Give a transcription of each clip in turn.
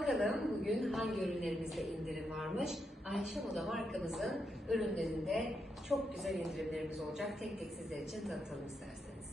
Bakalım bugün hangi ürünlerimizde indirim varmış? Ayşe Moda markamızın ürünlerinde çok güzel indirimlerimiz olacak. Tek tek sizler için tanıtalım isterseniz.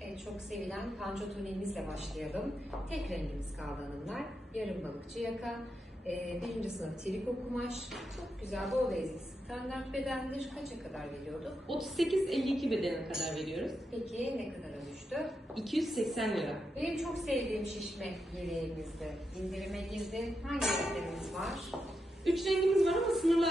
En çok sevilen pançotonimizle başlayalım. Tek rengimiz kaldı hanımlar. Yarım balıkçı yaka. Ee, birinci sınıf triko kumaş. Çok güzel bol bezli standart bedendir. Kaça kadar veriyorduk? 38-52 bedene kadar veriyoruz. Peki ne kadara düştü? 280 lira. Benim çok sevdiğim şişme yeleğimizde indirime girdi. Hangi renklerimiz var? Üç rengimiz var ama sınırlı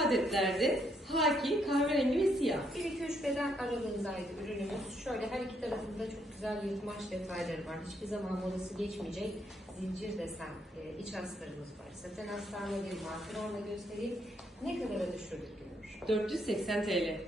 adetlerde. Haki, kahverengi ve siyah. 1-2-3 beden aralığındaydı ürünümüz. Şöyle her iki tarafında çok güzel yırtmaç detayları var. Hiçbir zaman modası geçmeyecek. Zincir desen e, iç astarımız var. Saten astarları var. Kremle göstereyim. Ne kadara düşürdük Gülür? 480 TL.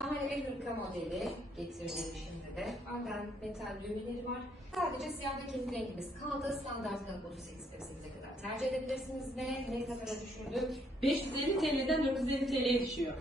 Aynı bir hırka modeli getirdim şimdi de. Arden metal düğmeleri var. Sadece siyah ve kemik rengimiz kaldı. Standartına 38-48'e kadar tercih edebilirsiniz ve ne kadara düşürdük? 550 TL'den 450 TL'ye düşüyor.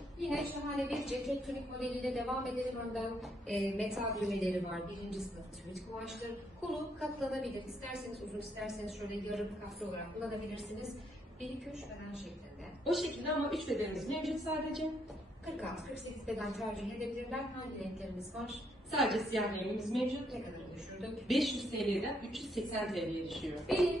Yine şahane bir ceket tunik modeliyle devam edelim. Önden e, metal düğmeleri var. Birinci sınıf tüvit kumaştır. Kolu katlanabilir. İsterseniz uzun, isterseniz şöyle yarım katlı olarak kullanabilirsiniz. 1-2-3 beden şeklinde. O şekilde ama 3 bedenimiz mevcut sadece. 46-48 beden tercih edebilirler. Hangi renklerimiz var? Sadece siyah rengimiz mevcut. Ne kadar düşürdük? 500 TL'den 380 TL'ye düşüyor. Benim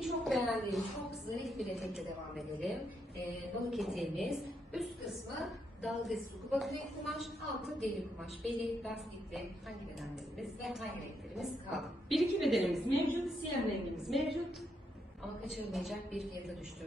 çok beğendiğim, çok zarif bir etekle devam edelim. Ee, balık eteğimiz, üst kısmı dalgası scuba krem kumaş, altı deri kumaş, beli lastikli hangi bedenlerimiz ve hangi renklerimiz kaldı. 1-2 bedenimiz mevcut, siyah rengimiz mevcut. Ama kaçırılmayacak bir fiyata düştü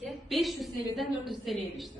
ki. 500 TL'den 400 TL'ye düştü.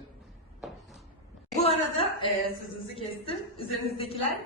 Bu arada e, sözünüzü kestim. Üzerinizdekiler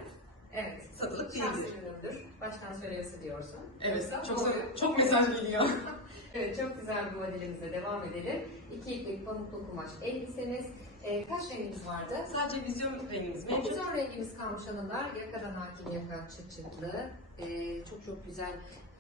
Evet. satılık değildir. Başkan söylüyorsa diyorsun. Evet, Yoksa çok doğru. çok mesaj geliyor. Evet, çok güzel bir modelimize devam edelim. İki iplik pamuklu kumaş elbisemiz. Ee, kaç rengimiz vardı? Sadece vizyon rengimiz mevcut. Vizyon rengimiz kalmış hanımlar. Yakadan hakim yaka çıt çıtlı. Ee, çok çok güzel,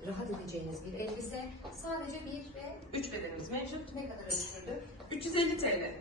rahat edeceğiniz bir elbise. Sadece bir ve 3 bedenimiz mevcut. ne kadar düşürdü? 350 TL.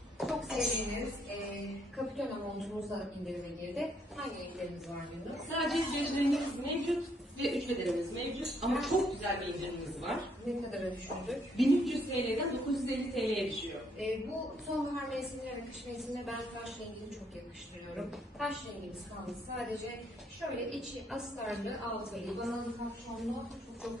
Çok sevdiğiniz e, kapitona montumuzla indirime girdi. Hangi renklerimiz var Gülnur? Sadece rengimiz mevcut ve 3 bedenimiz mevcut. Ama çok güzel bir indirimimiz var. Ne kadara düşürdük? 1300 TL'den 950 TL'ye düşüyor. E, bu sonbahar mevsimine ve kış mevsimine ben taş rengini çok yakıştırıyorum. Taş rengimiz kalmış. Sadece şöyle içi astarlı, altı libanalı kapşonlu, çok çok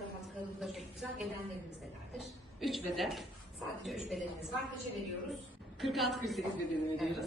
rahat kalıplı, çok güzel bedenlerimiz nelerdir? 3 beden. Sadece üç bedenimiz var. Kaça veriyoruz? 46-48 bedeni veriyoruz.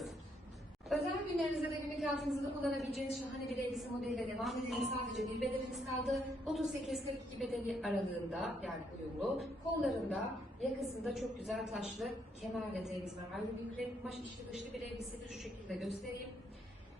Özel günlerinizde de günlük hayatınızda kullanabileceğiniz şahane bir elbise modeliyle devam edelim. Sadece bir bedenimiz kaldı. 38-42 bedeni aralığında yani uyumlu. Kollarında, yakasında çok güzel taşlı kemer detayımız var. Aynı bir krem kumaş içli dışlı bir elbisedir. Şu şekilde göstereyim.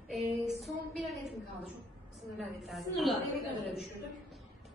Ee, son bir adet mi kaldı? Çok sınırlı adetler. Sınırlı adetler. kadara düşürdük?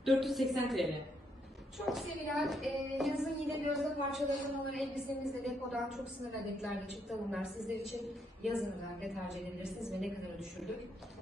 480 TL. Çok sevilen, e, yazın yine gözde parçalarından olan elbisemizle depodan çok sınırlı adetlerle çıktı bunlar. Sizler için yazın özellikle tercih edebilirsiniz ve ne kadara düşürdük?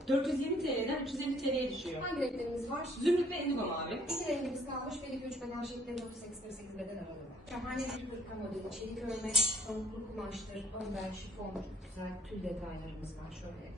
420 TL'den 350 TL'ye düşüyor. Hangi renklerimiz var? Zümrüt ve indigo mavi. İki rengimiz kalmış. Belli 3 beden şeklinde 38 beden aralığı. Şahane bir hırka modeli. Çelik örme, pamuklu kumaştır. Önden şifon, güzel tül detaylarımız var şöyle.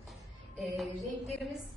E, renklerimiz?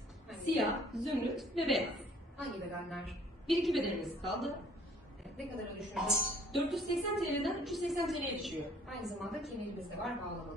Siyah, zümrüt ve beyaz. Hangi bedenler? 1-2 bedenimiz kaldı. Ne kadara düşürdük? 480 TL'den 380 TL'ye düşüyor. Aynı zamanda kemerimiz de var, bağlamalı.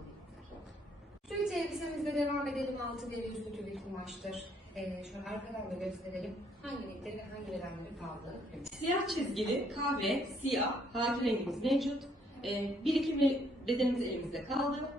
Tüyt elbisemizle devam edelim. Altı deri yüzlü tüy kumaştır. Ee, şöyle arkadan da gösterelim. Hangi renkleri ve hangi bedenleri kaldı? Siyah çizgili, kahve, siyah, haki rengimiz mevcut. Ee, 1-2 bedenimiz elimizde kaldı.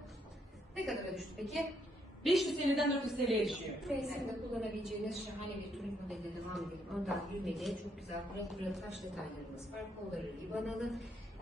Ne kadara düştü peki? 500 TL'den 400 TL'ye düşüyor. Mevsimde kullanabileceğiniz şahane bir tunik modelle devam edelim. Önden düğmeli, çok güzel pırıl pırıl taş detaylarımız var. Kolları libanalı.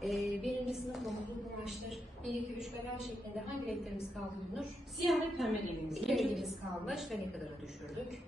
Ee, birinci sınıf pamuklu kumaştır. 1, 2, 3 beden şeklinde hangi renklerimiz kaldı Nur? Siyah ve pembe rengimiz İki rengimiz kalmış ve ne kadara düşürdük?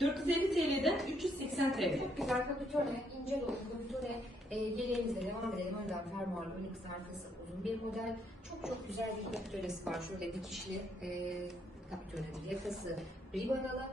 450 TL'den 380 TL. Çok güzel kapitone, ince dolu kapitone e, yeleğimizle devam edelim. Önden fermuarlı, onyx arkası uzun bir model. Çok çok güzel bir kapitonesi var. Şöyle dikişli e, kapitonedir. Yakası ribanalı.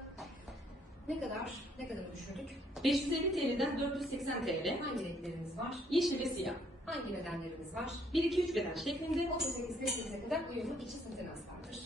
Ne kadar? Ne kadar düşürdük? 550 TL'den 480 TL. Hangi renklerimiz var? Yeşil ve siyah. Hangi bedenlerimiz var? 1-2-3 beden şeklinde 38 8'e kadar uyumlu içi saten astardır.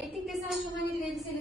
Etnik güzel şahane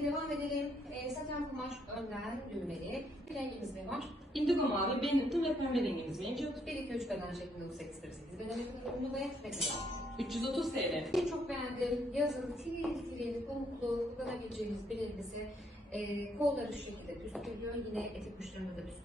devam edelim. E, saten kumaş önden düğmeli. Bir rengimiz ne var? Indigo mavi, Benetton ve pembe rengimiz mevcut. 1 2 3 beden şeklinde bu 8 48 bedene kadar uyumlu ve ne kadar? 330 TL. Bir çok beğendim. Yazın tiril tiril pamuklu kullanabileceğiniz bir elbise. E, kolları şu şekilde püskürüyor. Yine etek uçlarında da püskül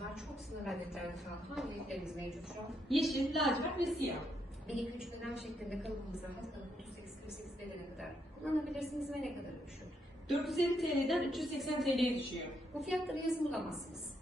var. Çok sınır adetlerle kalan hangi renklerimiz mevcut şu an? Yeşil, lacivert ve siyah. 1 2 3 beden şeklinde kalıbımız rahat kalıp 38 48 bedene kadar kullanabilirsiniz ve ne kadar düşüyor? 450 TL'den 380 TL'ye düşüyor. Bu fiyatları yazın bulamazsınız.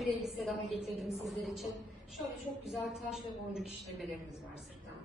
Bir elbise daha getirdim sizler için. Şöyle çok güzel taş ve boncuk işlemelerimiz var sırttan.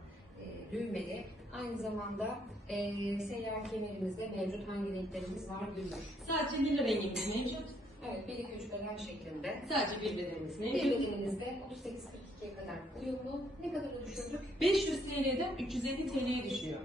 E, düğmeli. Aynı zamanda e, seyyar kemerimizde mevcut hangi renklerimiz var gümüş. Sadece lila rengimiz mevcut. Evet 1 2 3 beden şeklinde. Sadece bir bedenimiz Bir mevcut. bedenimizde 38-42'ye kadar uyumlu. Ne kadar düşürdük? 500 TL'den 350 TL'ye düşüyor.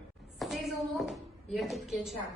Sezonu yakıp geçer.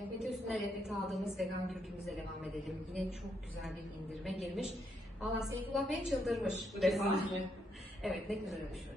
Repeti üstüne repeti aldığımız vegan kürkümüze devam edelim. Yine çok güzel bir indirime girmiş. Valla Seyfullah Bey çıldırmış bu defa. Kesinlikle. evet ne düşürdük?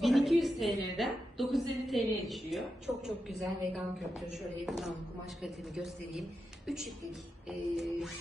Sonra 1200 TL'den 950 TL'ye düşüyor. Çok çok güzel vegan kürktür. Şöyle yakından kumaş kalitemi göstereyim. Üç iplik, e,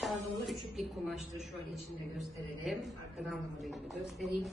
şarbonlu üç iplik kumaştır. Şöyle içinde gösterelim. Arkadan da modelimi göstereyim.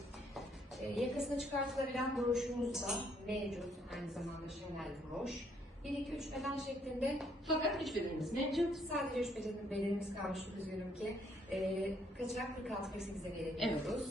E, yakasını çıkartılabilen broşumuz da mevcut. Aynı zamanda Chanel broş. 1 2 3 beden şeklinde Fakat 3 bedenimiz mevcut. sadece 3 beden bedenimiz kalmış. Üzgünüm ki. E, kaçak 46-48'e verebiliyoruz.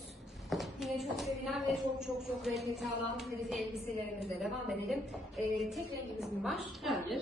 Yine çok sevilen ve çok çok çok renkli alan kadife elbiselerimizle devam edelim. E, tek rengimiz mi var? Hayır.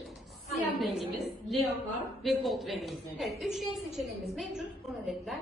Siyah Hangi? rengimiz, leopar ve gold rengimiz mevcut. Evet, üç renk seçeneğimiz mevcut. Bu adetler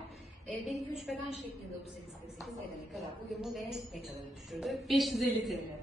e, 1 2 3 beden şeklinde 38 48 bedene kadar uyumlu ve ne kadar düşürdük. 550 TL.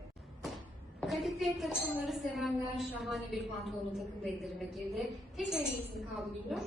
Kadife takımları sevenler şahane bir pantolonlu takımda indirime girdi. Tek rengisini kaldı Gündür.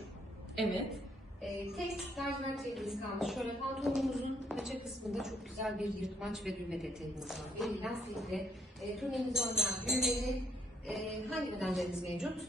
Evet. E, tek lacivert rengimiz kalmış. Şöyle pantolonumuzun paça kısmında çok güzel bir yırtmaç ve düğme detayımız var. Bir lastikli, e, turnemiz önden düğmeli. E, hangi bedenlerimiz mevcut?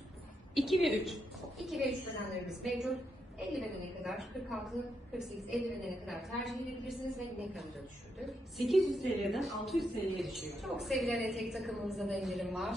2 ve 3. 2 ve 3 bedenlerimiz mevcut. 50 bedene kadar, 46, 48, 50 bedene kadar tercih edebilirsiniz ve ne kadar düşürdük? 800 TL'den 600 TL'ye düşüyor. Çok sevilen etek takımımızda da indirim var.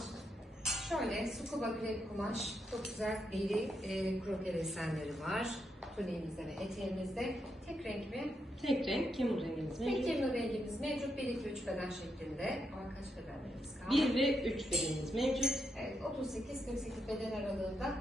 Şöyle scuba krep kumaş, çok güzel deri e, krope desenleri var. Tuniğimizde ve eteğimizde. Tek renk mi? Tek renk, kemur rengimiz Tek mevcut. kelime rengimiz mevcut. 1, 2, 3 beden şeklinde. Ama kaç bedenlerimiz kaldı? 1 ve 3 bedenimiz mevcut. Evet, 38-48 beden aralığında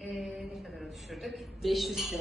e, ne kadar düşürdük? 500 TL.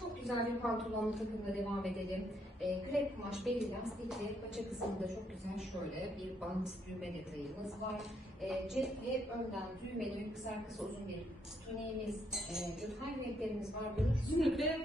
Çok güzel bir pantolonlu takımla devam edelim. E, krep kumaş belli lastikli. Paça kısmında çok güzel şöyle bir bant düğme detayımız var. E, cepli önden düğmeli kısa kısa uzun bir tuniğimiz e. Hangi renklerimiz var? Zümrüt ve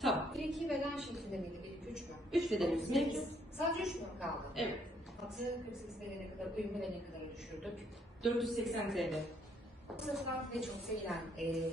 tam. Bir iki beden şeklinde miydi? Bir üç mü? 3 bedenimiz mevcut. Sadece üç mü kaldı? Evet. Atı 48 bedene kadar uyumlu ve ne kadar düşürdük? 480 TL. Sırtlar ve çok sevilen e,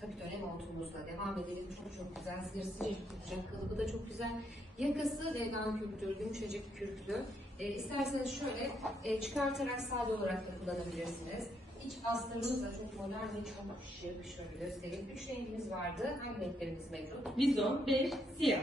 kapitone montumuzla devam edelim. Çok çok güzel. Zır sıcacık tutacak. Kalıbı da çok güzel. Yakası vegan kürktür. Yumuşacık kürklü. E, isterseniz şöyle e, çıkartarak sade olarak da kullanabilirsiniz. İç bastırımız da çok modern ve çok şık. Şöyle göstereyim. Üç rengimiz vardı. Hangi renklerimiz mevcut? Vizon, bej, siyah.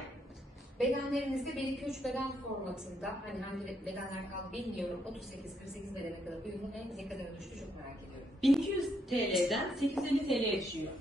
Bedenlerimizde 1-2-3 beden formatında. Hani hangi bedenler kaldı bilmiyorum. 38-48 bedene kadar uyumlu ve ne kadar düştü çok merak ediyorum. 1200 TL'den 850 TL'ye düşüyor.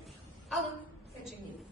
Alın, seçin gidin.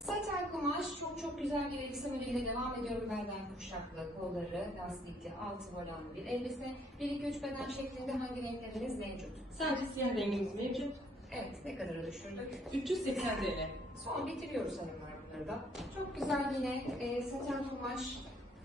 Saten kumaş çok çok güzel bir elbise modeliyle devam ediyorum. Belden kuşaklı, kolları, lastikli, altı volanlı bir elbise. 1-2-3 beden şeklinde hangi renkleriniz mevcut? Sadece siyah rengimiz mevcut. Evet, ne kadara düşürdük? 380 TL. Son bitiriyoruz hanımlar bunları da. Çok güzel yine e, saten kumaş.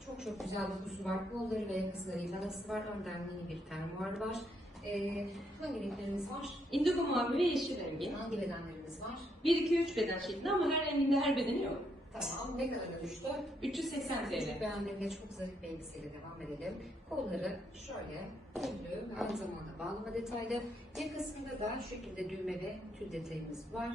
Çok çok güzel dokusu var. Kolları ve yakaslarıyla nasıl var? Önden mini bir fermuar var. E, hangi renklerimiz var? Indigo mavi ve yeşil rengi. Hangi bedenlerimiz var? 1-2-3 beden şeklinde ama her renginde her bedeni yok. Tamam, ne kadara düştü? 380 Çok TL. beğendiğim ve çok zarif bir elbiseyle devam edelim. Kolları şöyle tüllü, aynı zamanda bağlama detaylı. Yakasında da şu şekilde düğme ve tül detayımız var.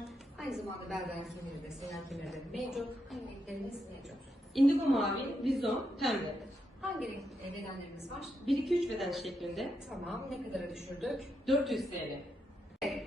Aynı zamanda belden kemeri de, seyyar kemeri de mevcut. Hangi renklerimiz mevcut? Indigo mavi, vizon, pembe. Hangi renk e, bedenlerimiz var? 1-2-3 beden şeklinde Tamam, ne kadara düşürdük? 400 TL.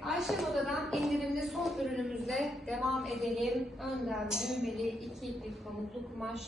Ayşe Moda'dan indirimli son ürünümüzle devam edelim. Önden düğmeli iki iplik pamuklu kumaş.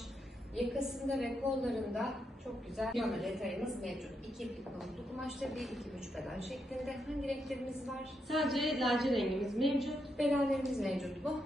Yakasında ve kollarında çok güzel yana detayımız mevcut. İki iplik pamuklu kumaşta bir iki üç beden şeklinde. Hangi renklerimiz var? Sadece lacivert rengimiz mevcut. Bedenlerimiz mevcut mu?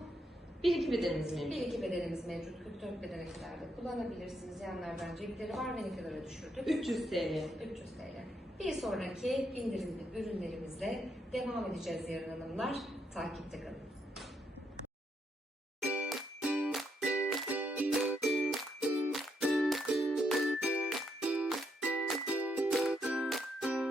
Bir iki bedenimiz mevcut. Bir iki bedenimiz mevcut. 44 bedenekilerde kullanabilirsiniz. Yanlardan cepleri var ve ne kadara düşürdük? 300 TL. 300 TL. Bir sonraki indirimli ürünlerimizle devam edeceğiz yarın hanımlar. Takipte kalın.